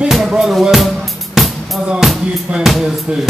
Speaking of Brother Waylon, I was on a huge fan of his too.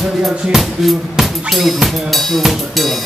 Never got a chance to do any shows with him. I sure wish I could.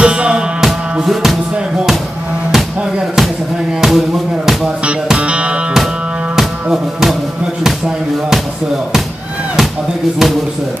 This song was written from the standpoint of I got a chance to hang out with him. What kind of advice would that up and coming country singer like myself? I think this is what he would have said.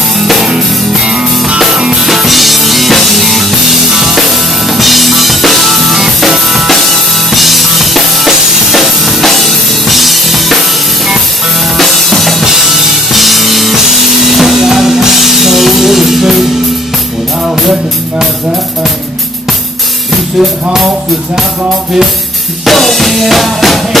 you said Hall says I've all bit to show me out of hand.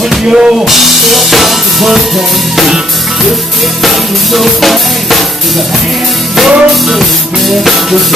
When you're still on the program, just get me so bang. To the hand goes to the bed, a bit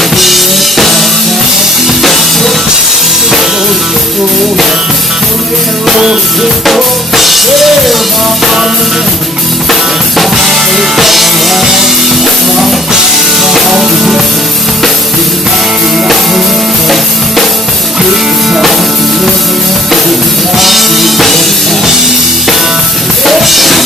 This is my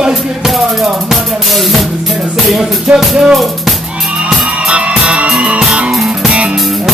On bass guitar, y'all. From right down the road in Memphis, Tennessee. Mr. Chuck Joe.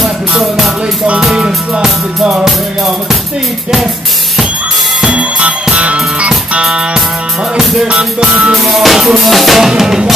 Last but certainly not least, on lead and slide guitar over here, y'all. Mr. Steve Gansky. My name's Eric Lee Beddingfield, doing all the